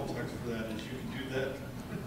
alt text for that is you can do that,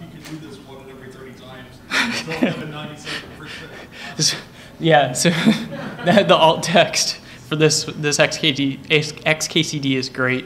you can do this one in every 30 times. Still have a 97%. Yeah, so the the alt text for this this XKD, XKCD is great.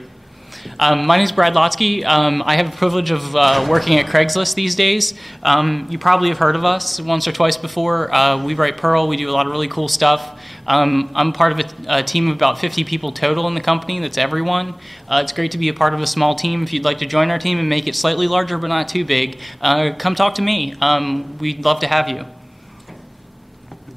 Um, my name is Brad Lhotsky. Um, I have the privilege of uh, working at Craigslist these days. Um, you probably have heard of us once or twice before. Uh, we write Perl. We do a lot of really cool stuff. Um, I'm part of a, a, team of about 50 people total in the company. That's everyone. Uh, it's great to be a part of a small team. If you'd like to join our team and make it slightly larger but not too big, uh, come talk to me. Um, we'd love to have you.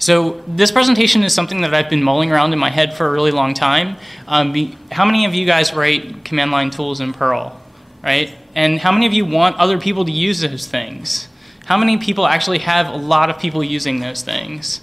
So this presentation is something that I've been mulling around in my head for a really long time. Um, be, how many of you guys write command line tools in Perl, right? And how many of you want other people to use those things? How many people actually have a lot of people using those things?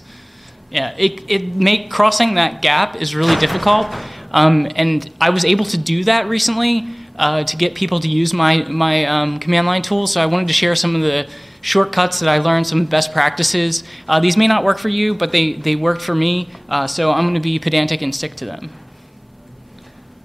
Yeah, it, it make crossing that gap is really difficult. Um, and I was able to do that recently uh, to get people to use my, my um, command line tools. So I wanted to share some of the shortcuts that I learned, some best practices. Uh, these may not work for you, but they, they worked for me, uh, so I'm going to be pedantic and stick to them.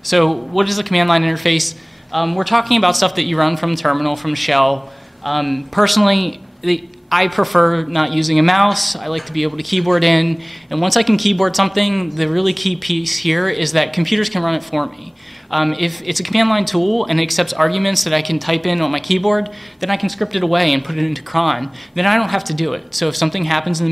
So what is the command line interface? Um, we're talking about stuff that you run from terminal, from shell. Um, personally, the, I prefer not using a mouse. I like to be able to keyboard in. And once I can keyboard something, the really key piece here is that computers can run it for me. Um, if it's a command line tool and it accepts arguments that I can type in on my keyboard, then I can script it away and put it into cron. Then I don't have to do it. So if something happens in the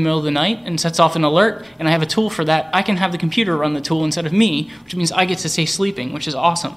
middle of the night and sets off an alert and I have a tool for that, I can have the computer run the tool instead of me, which means I get to stay sleeping, which is awesome.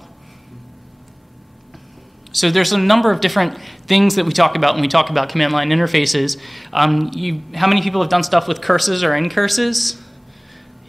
So there's a number of different things that we talk about when we talk about command line interfaces. Um, you, how many people have done stuff with curses or ncurses?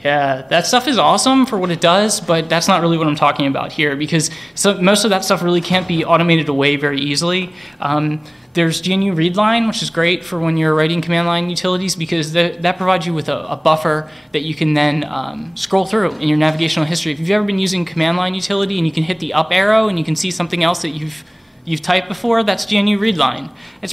Yeah, that stuff is awesome for what it does, but that's not really what I'm talking about here because so most of that stuff really can't be automated away very easily. Um, there's GNU readline, which is great for when you're writing command line utilities because that, that provides you with a, a, buffer that you can then um, scroll through in your navigational history. If you've ever been using command line utility and you can hit the up arrow and you can see something else that you've, you've typed before, that's GNU readline. It's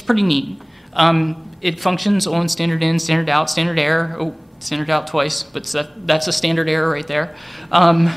pretty neat. Um, it functions on standard in, standard out, standard error. Oh, standard out twice, but that's a standard error right there. Um,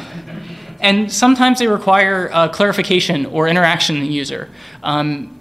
and sometimes they require uh, clarification or interaction in the user. Um,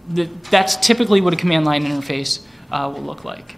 that's typically what a command line interface uh, will look like.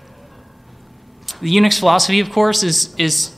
The Unix philosophy, of course, is, is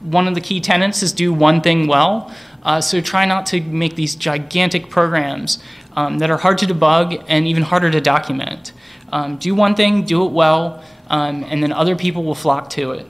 one of the key tenets is do one thing well. Uh, so try not to make these gigantic programs um, that are hard to debug and even harder to document. Um, do one thing, do it well, um, and then other people will flock to it.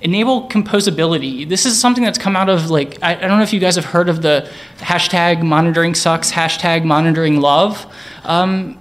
Enable composability. This is something that's come out of like, I, I don't know if you guys have heard of the hashtag monitoring sucks, hashtag monitoring love um,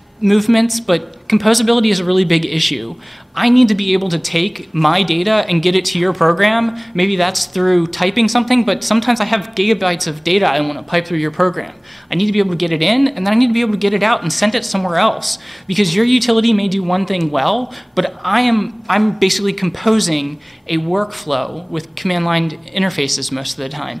movements, but composability is a really big issue. I need to be able to take my data and get it to your program. Maybe that's through typing something, but sometimes I have gigabytes of data I want to pipe through your program. I need to be able to get it in, and then I need to be able to get it out and send it somewhere else. Because your utility may do one thing well, but I am I'm basically composing a workflow with command line interfaces most of the time.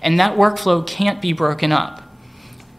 And that workflow can't be broken up.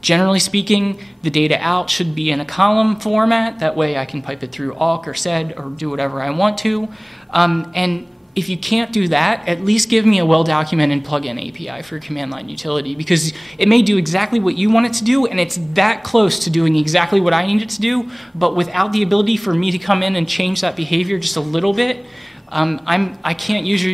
Generally speaking, the data out should be in a column format. That way I can pipe it through awk or sed or do whatever I want to. Um, and if you can't do that, at least give me a well-documented plugin API for command line utility because it may do exactly what you want it to do and it's that close to doing exactly what I need it to do, but without the ability for me to come in and change that behavior just a little bit, um, I'm, I can't use your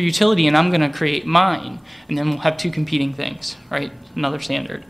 utility and I'm gonna create mine. And then we'll have two competing things, right? Another standard.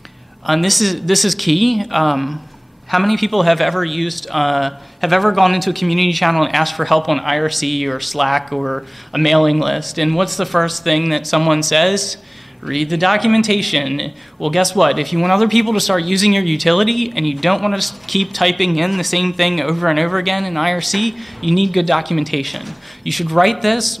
And this is, this is key. Um, how many people have ever used, uh, have ever gone into a community channel and asked for help on IRC or Slack or a mailing list? And what's the first thing that someone says? Read the documentation. Well, guess what? If you want other people to start using your utility and you don't want to keep typing in the same thing over and over again in IRC, you need good documentation. You should write this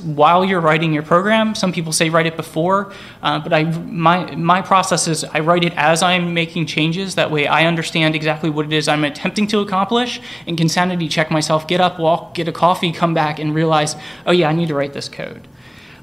while you're writing your program. Some people say write it before, uh, but I, my, my process is I write it as I'm making changes. That way I understand exactly what it is I'm attempting to accomplish and can sanity check myself, get up, walk, get a coffee, come back, and realize, oh yeah, I need to write this code.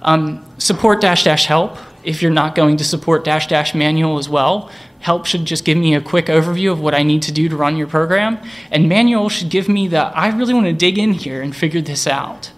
Um, support dash dash help if you're not going to support dash dash manual as well. Help should just give me a quick overview of what I need to do to run your program. And manual should give me the, I really want to dig in here and figure this out.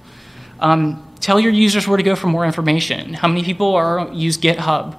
Um, tell your users where to go for more information. How many people are use GitHub?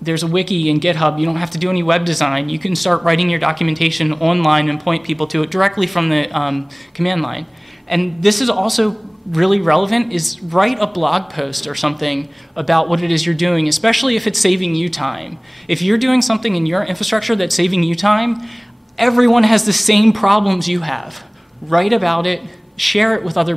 there's a wiki in GitHub. You don't have to do any web design. You can start writing your documentation online and point people to it directly from the um, command line. And this is also really relevant is write a blog post or something about what it is you're doing, especially if it's saving you time. If you're doing something in your infrastructure that's saving you time, everyone has the same problems you have. Write about it, share it with other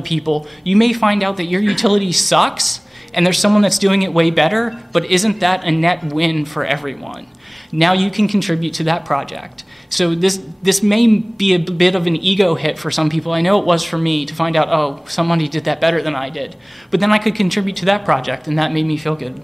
people. You may find out that your utility sucks and there's someone that's doing it way better, but isn't that a net win for everyone? Now you can contribute to that project. So this this may be a bit of an ego hit for some people. I know it was for me to find out, oh, somebody did that better than I did. But then I could contribute to that project, and that made me feel good.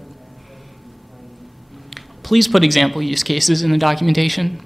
Please put example use cases in the documentation.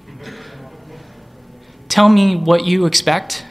Tell me what you expect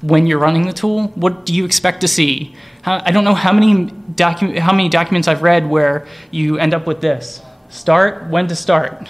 when you're running the tool. What do you expect to see? I don't know how many, docu- how many documents I've read where you end up with this start, when to start,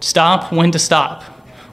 stop, when to stop.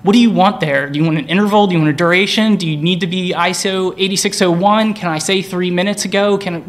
What do you want there? Do you want an interval? Do you want a duration? Do you need to be ISO 8601? Can I say three minutes ago? Can I,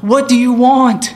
what do you want?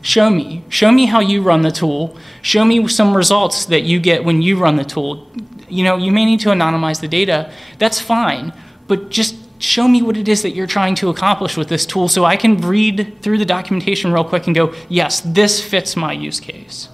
Show me. Show me how you run the tool. Show me some results that you get when you run the tool. You know, you may need to anonymize the data. That's fine. But just show me what it is that you're trying to accomplish with this tool so I can read through the documentation real quick and go, yes, this fits my use case.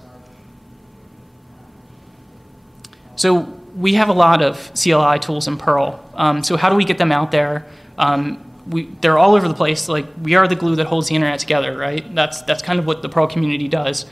So we have a lot of CLI tools in Perl. Um, so how do we get them out there? Um, we, they're all over the place. Like we are the glue that holds the internet together, right? That's that's kind of what the Perl community does.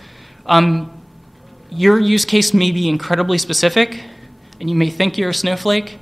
Um, your use case may be incredibly specific, and you may think you're a snowflake,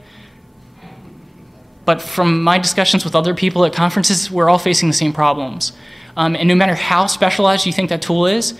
but from my discussions with other people at conferences, we're all facing the same problems. Um, and no matter how specialized you think that tool is,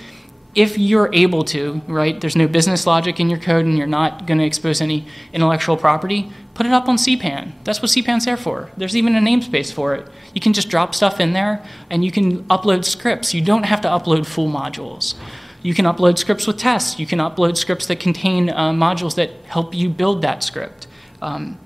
if you're able to, right, there's no business logic in your code and you're not going to expose any intellectual property, put it up on CPAN. That's what CPAN's there for. There's even a namespace for it. You can just drop stuff in there and you can upload scripts. You don't have to upload full modules. You can upload scripts with tests. You can upload scripts that contain uh, modules that help you build that script. Um,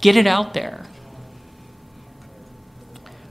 Get it out there.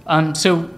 Um, so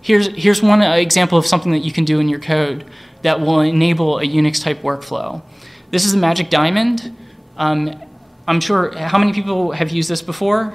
here's, here's one example of something that you can do in your code that will enable a Unix type workflow. This is a magic diamond. Um, I'm sure, how many people have used this before?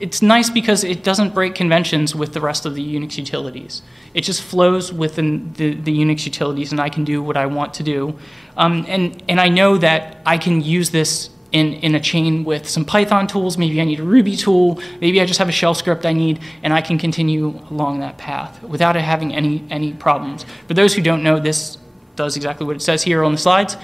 It's nice because it doesn't break conventions with the rest of the Unix utilities. It just flows within the, the Unix utilities and I can do what I want to do. Um, and, and I know that I can use this in, in a chain with some Python tools. Maybe I need a Ruby tool. Maybe I just have a shell script I need, and I can continue along that path without it having any, any problems. For those who don't know, this does exactly what it says here on the slides,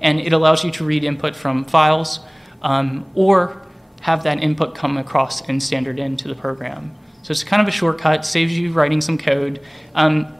and it allows you to read input from files um, or have that input come across in standard in to the program. So it's kind of a shortcut, saves you writing some code. Um,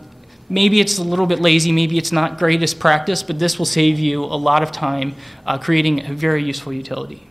Maybe it's a little bit lazy, maybe it's not greatest practice, but this will save you a lot of time uh, creating a very useful utility.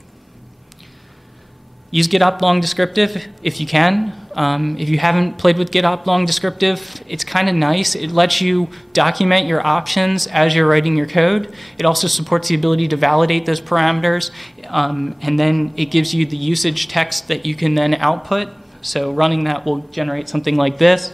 Use Getopt long descriptive if you can. Um, if you haven't played with Getopt long descriptive, it's kind of nice. It lets you document your options as you're writing your code. It also supports the ability to validate those parameters, um, and then it gives you the usage text that you can then output. So running that will generate something like this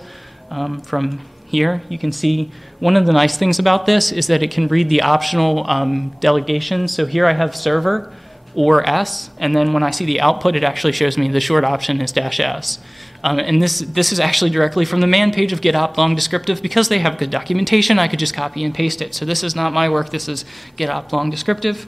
um, from here, you can see one of the nice things about this is that it can read the optional um, delegations. So here I have server or S, and then when I see the output, it actually shows me the short option is dash S. Um, and this, this is actually directly from the man page of Getopt long descriptive. Because they have good documentation, I could just copy and paste it. So this is not my work, this is Getopt long descriptive.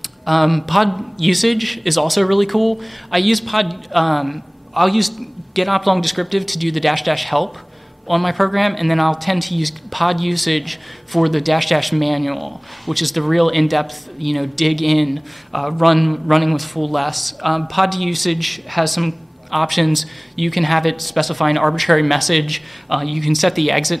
Um, pod usage is also really cool. I use pod, um, I'll use Getopt long descriptive to do the dash dash help on my program, and then I'll tend to use pod usage for the dash dash manual, which is the real in-depth, you know, dig in, uh, run running with full less. Um, pod usage has some options. You can have it specify an arbitrary message. Uh, you can set the exit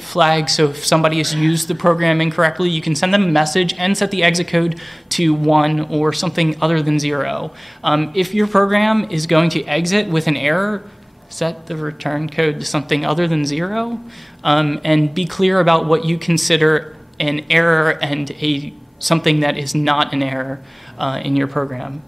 flag, so if somebody has used the program incorrectly, you can send them a message and set the exit code to one or something other than zero. Um, if your program is going to exit with an error, set the return code to something other than zero, um, and be clear about what you consider an error and a something that is not an error uh, in your program.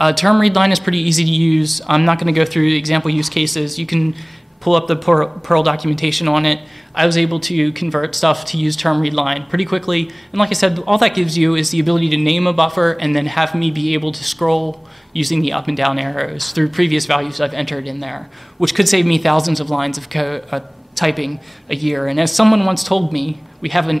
Uh, term read line is pretty easy to use. I'm not going to go through example use cases. You can pull up the Perl documentation on it. I was able to convert stuff to use term read line pretty quickly. And like I said, all that gives you is the ability to name a buffer and then have me be able to scroll using the up and down arrows through previous values I've entered in there, which could save me thousands of lines of uh, typing a year. And as someone once told me, we have a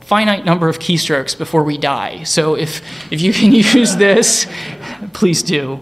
finite number of keystrokes before we die. So if, if you can use this, please do.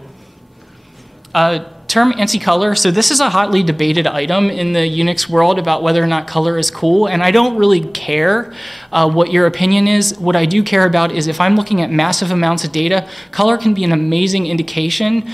Uh, term ANSI color. So this is a hotly debated item in the Unix world about whether or not color is cool, and I don't really care uh, what your opinion is. What I do care about is if I'm looking at massive amounts of data, color can be an amazing indication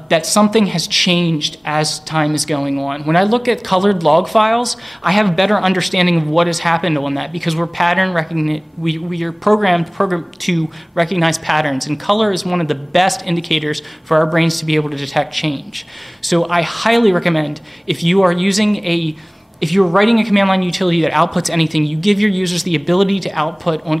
that something has changed as time is going on. When I look at colored log files, I have a better understanding of what has happened on that because we're pattern recogni- we, we are programmed program to recognize patterns, and color is one of the best indicators for our brains to be able to detect change. So I highly recommend if you are using a if you're writing a command line utility that outputs anything, you give your users the ability to output on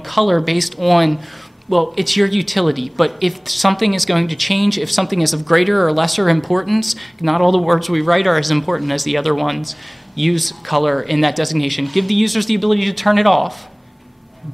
color based on well, it's your utility, but if something is going to change, if something is of greater or lesser importance, not all the words we write are as important as the other ones. Use color in that designation. Give the users the ability to turn it off,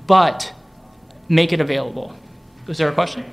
but make it available. Was there a question?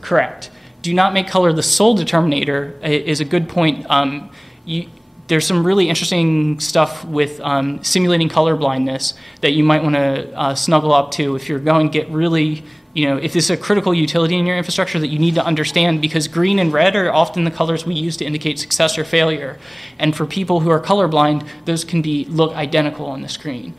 Correct do not make color the sole determinator is a good point. Um, you, there's some really interesting stuff with um, simulating color blindness that you might want to uh, snuggle up to if you're going to get really, you know, if this is a critical utility in your infrastructure that you need to understand because green and red are often the colors we use to indicate success or failure. And for people who are colorblind, those can be look identical on the screen.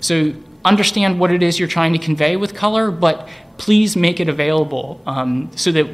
So understand what it is you're trying to convey with color, but please make it available um, so that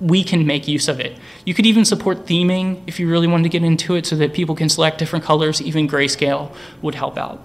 we can make use of it. You could even support theming if you really wanted to get into it so that people can select different colors, even grayscale would help out.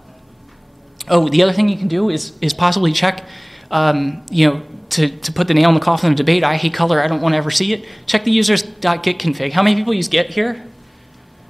Oh, the other thing you can do is, is possibly check, um, you know, to, to put the nail in the coffin of debate, I hate color, I don't want to ever see it. Check the users.git config. How many people use git here?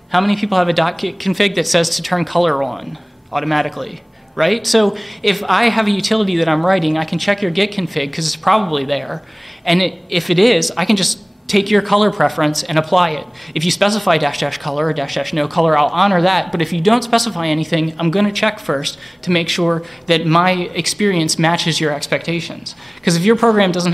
How many people have a .git config that says to turn color on automatically? right? So if I have a utility that I'm writing, I can check your git config because it's probably there. And it, if it is, I can just take your color preference and apply it. If you specify dash dash color or dash dash no color, I'll honor that. But if you don't specify anything, I'm going to check first to make sure that my experience matches your expectations. Because if your program doesn't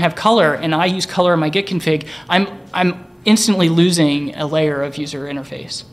have color and I use color in my git config, I'm, I'm instantly losing a layer of user interface.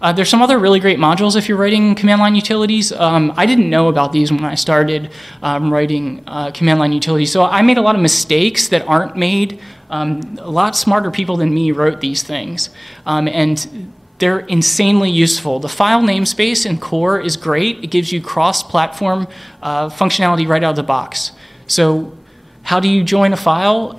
Uh, there's some other really great modules if you're writing command line utilities. Um, I didn't know about these when I started um, writing uh, command line utilities, so I made a lot of mistakes that aren't made. Um, a lot smarter people than me wrote these things, um, and they're insanely useful. The file namespace in core is great. It gives you cross-platform uh, functionality right out of the box. So how do you join a file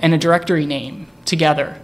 and a directory name together?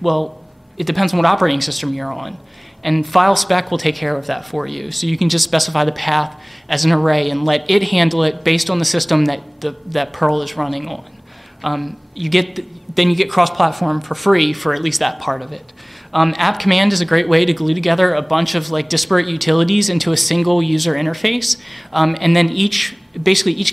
Well, it depends on what operating system you're on. And file spec will take care of that for you. So you can just specify the path as an array and let it handle it based on the system that, the, that Perl is running on. Um, you get the, then you get cross-platform for free for at least that part of it. Um, app command is a great way to glue together a bunch of like disparate utilities into a single user interface, um, and then each basically each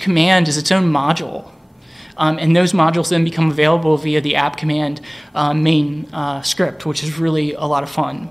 command is its own module. Um, and those modules then become available via the app command uh, main uh, script, which is really a lot of fun.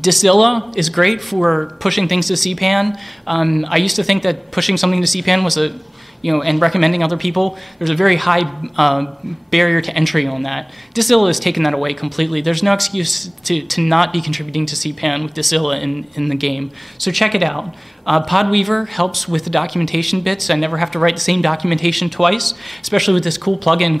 Dist::Zilla is great for pushing things to CPAN. Um, I used to think that pushing something to CPAN was a you know, and recommending other people, there's a very high uh, barrier to entry on that. Dist::Zilla has taken that away completely. There's no excuse to, to not be contributing to CPAN with Dist::Zilla in, in the game. So check it out. Uh, Podweaver helps with the documentation bits. I never have to write the same documentation twice, especially with this cool plugin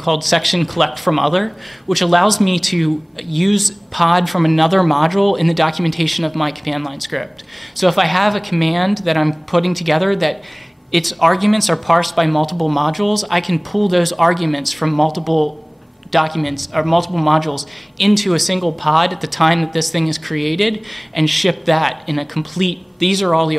called Section Collect from Other, which allows me to use pod from another module in the documentation of my command line script. So if I have a command that I'm putting together that its arguments are parsed by multiple modules, I can pull those arguments from multiple documents or multiple modules into a single pod at the time that this thing is created and ship that in a complete, these are all the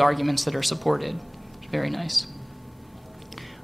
arguments that are supported. Very nice.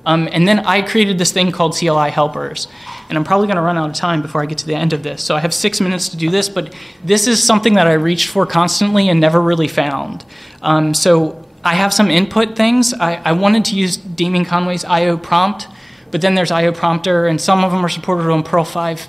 Um, and then I created this thing called CLI helpers. And I'm probably going to run out of time before I get to the end of this. So I have six minutes to do this, but this is something that I reached for constantly and never really found. Um, so I have some input things. I, I wanted to use Damian Conway's IO prompt, but then there's IO prompter, and some of them are supported on Perl 5.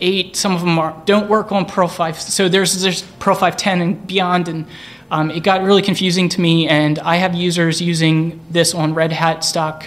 8. Some of them are, don't work on Perl 5. So there's, there's Perl 5.10 and beyond. And um, it got really confusing to me. And I have users using this on Red Hat stock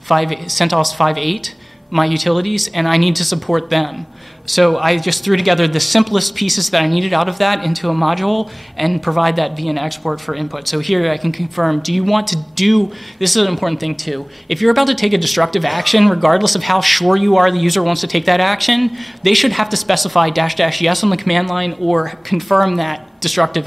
5, CentOS 5.8, my utilities, and I need to support them. So I just threw together the simplest pieces that I needed out of that into a module and provide that via an export for input. So here I can confirm, do you want to do, this is an important thing too. If you're about to take a destructive action, regardless of how sure you are the user wants to take that action, they should have to specify dash dash yes on the command line or confirm that destructive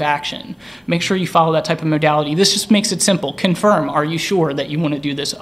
action. Make sure you follow that type of modality. This just makes it simple. Confirm, are you sure that you want to do this?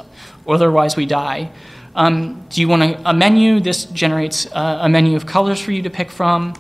Otherwise we die. Um, do you want a, a, menu? This generates uh, a menu of colors for you to pick from.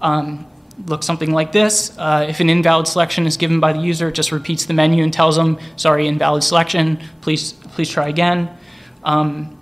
Um, looks something like this. Uh, if an invalid selection is given by the user, it just repeats the menu and tells them, sorry, invalid selection, please, please try again. Um,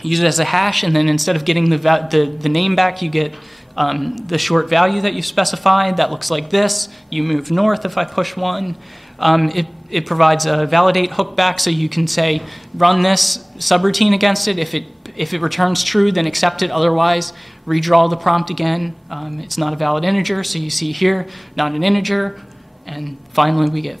use it as a hash, and then instead of getting the, the, the name back, you get um, the short value that you specified. That looks like this. You move north if I push one. Um, it, it provides a validate hook back so you can say run this subroutine against it. If it, if it returns true, then accept it. Otherwise, redraw the prompt again. Um, it's not a valid integer, so you see here, not an integer. And finally, we get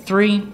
three.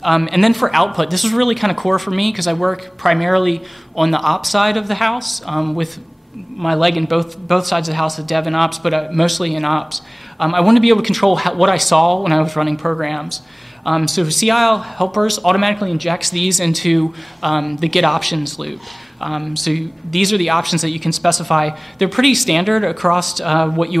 Um, and then for output, this was really kind of core for me because I work primarily on the ops side of the house um, with my leg in both, both sides of the house, the dev and ops, but uh, mostly in ops. Um, I wanted to be able to control how, what I saw when I was running programs. Um, so CLI helpers automatically injects these into um, the get options loop. Um, so these are the options that you can specify. They're pretty standard across uh, what you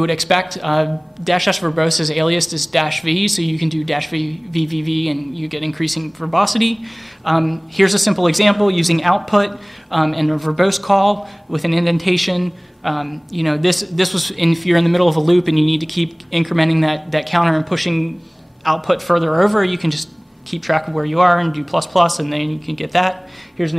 would expect. Uh, dash dash verbose is aliased as dash v, so you can do dash v, v, v, v, and you get increasing verbosity. Um, here's a simple example using output um, and a verbose call with an indentation. Um, you know, this, this was in, if you're in the middle of a loop and you need to keep incrementing that, that counter and pushing output further over, you can just keep track of where you are and do plus plus, and then you can get that. Here's an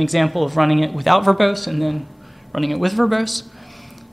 example of running it without verbose and then running it with verbose.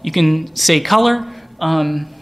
You can say color, um,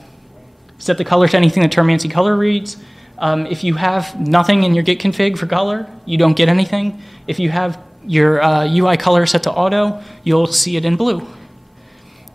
set the color to anything that term color reads. Um, if you have nothing in your git config for color, you don't get anything. If you have your uh, UI color set to auto, you'll see it in blue.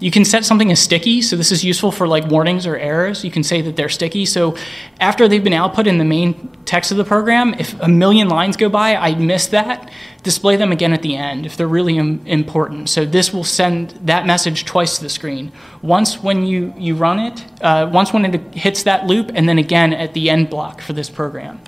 You can set something as sticky, so this is useful for like warnings or errors. You can say that they're sticky. So after they've been output in the main text of the program, if a million lines go by, I miss that, display them again at the end if they're really important. So this will send that message twice to the screen. Once when you, you run it, uh, once when it hits that loop, and then again at the end block for this program.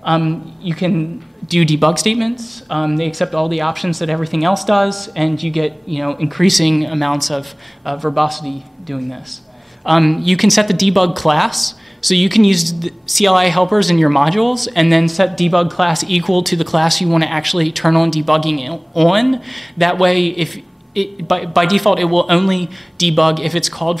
Um, you can do debug statements. Um, they accept all the options that everything else does, and you get you know increasing amounts of uh, verbosity doing this. Um, you can set the debug class. So you can use CLI helpers in your modules and then set debug class equal to the class you want to actually turn on debugging on. That way, if it, by, by default, it will only debug if it's called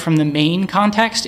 from the main context.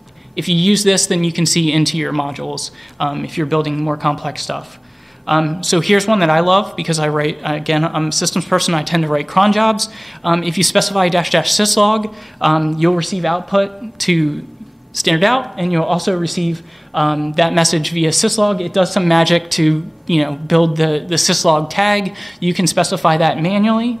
If you use this, then you can see into your modules um, if you're building more complex stuff. Um, so here's one that I love because I write, again, I'm a systems person, I tend to write cron jobs. Um, if you specify dash dash syslog, um, you'll receive output to standard out, and you'll also receive um, that message via syslog. It does some magic to you know build the, the syslog tag. You can specify that manually.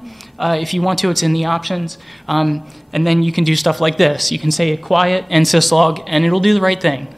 Uh, if you want to, it's in the options. Um, and then you can do stuff like this. You can say quiet and syslog, and it'll do the right thing.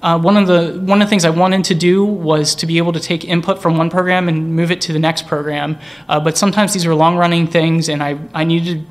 Uh, one of the one of the things I wanted to do was to be able to take input from one program and move it to the next program. Uh, but sometimes these are long running things, and I, I needed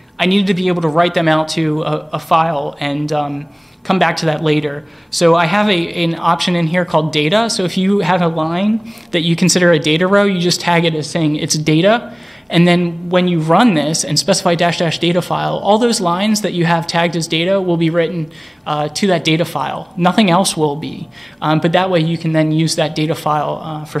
I needed to be able to write them out to a, a file and um, come back to that later. So I have a, an option in here called data. So if you have a line that you consider a data row, you just tag it as saying it's data. And then when you run this and specify dash dash data file, all those lines that you have tagged as data will be written uh, to that data file. Nothing else will be. Um, but that way you can then use that data file uh, for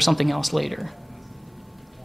something else later.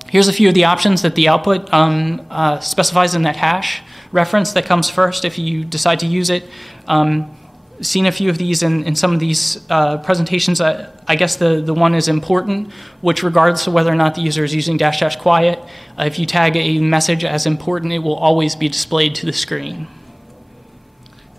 Here's a few of the options that the output um, uh, specifies in that hash reference that comes first if you decide to use it. Um, seen a few of these in, in some of these uh, presentations. I, I, guess the, the one is important, which regardless of whether or not the user is using dash dash quiet, uh, if you tag a message as important, it will always be displayed to the screen.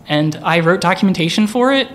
And I wrote documentation for it,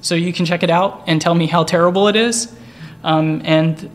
so you can check it out and tell me how terrible it is. Um, and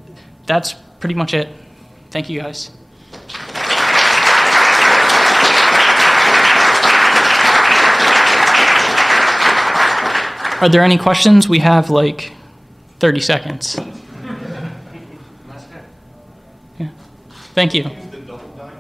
that's pretty much it. Thank you guys. Are there any questions? We have like 30 seconds. Yeah. Thank you. Use the double diamond,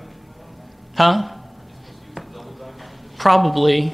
Huh? use the double diamond. Probably.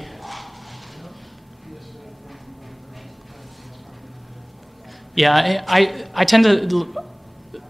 Yeah, I, I, I tend to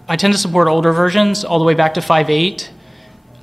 I tend to support older versions all the way back to 5.8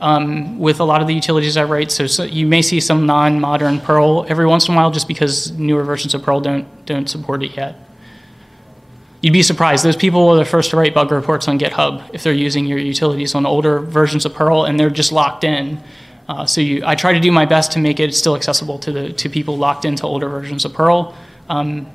um, with a lot of the utilities I write. So, so you may see some non-modern Perl every once in a while just because newer versions of Perl don't don't support it yet. You'd be surprised. Those people are the first to write bug reports on GitHub if they're using your utilities on older versions of Perl and they're just locked in. Uh, so you, I try to do my best to make it still accessible to the to people locked into older versions of Perl. Um,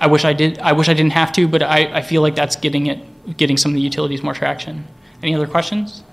I wish I did. I wish I didn't have to, but I, I feel like that's getting it, getting some of the utilities more traction. Any other questions?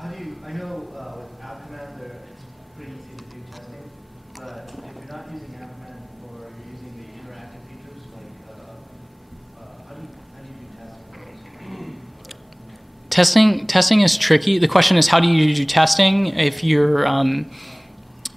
How do you, I know uh, with app command, there, it's pretty easy to do testing, but if you're not using app command or you're using the interactive features, like, uh, uh, how do you, how do you do testing for those? Testing testing is tricky. The question is, how do you do testing if you're um,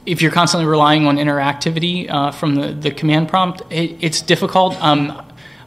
if you're constantly relying on interactivity uh, from the, the command prompt? It, it's difficult. Um,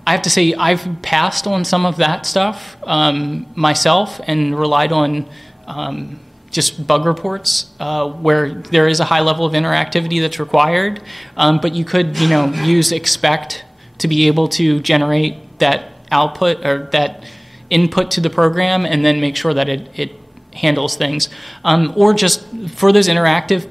I have to say, I've passed on some of that stuff um, myself and relied on um, just bug reports uh, where there is a high level of interactivity that's required. Um, but you could, you know, use expect to be able to generate that output or that input to the program and then make sure that it, it handles things. Um, or just for those interactive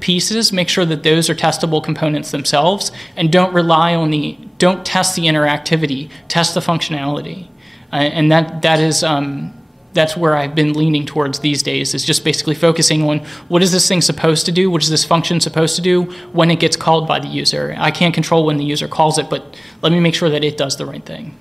pieces, make sure that those are testable components themselves and don't rely on the, don't test the interactivity, test the functionality. Uh, and that, that is, um, that's where I've been leaning towards these days is just basically focusing on what is this thing supposed to do? What is this function supposed to do when it gets called by the user? I can't control when the user calls it, but let me make sure that it does the right thing.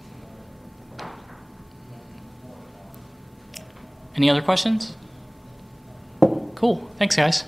Any other questions? Cool. Thanks, guys.